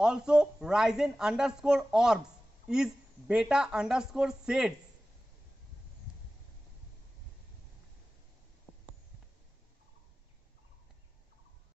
Also, Ryzen underscore orbs is beta underscore shades.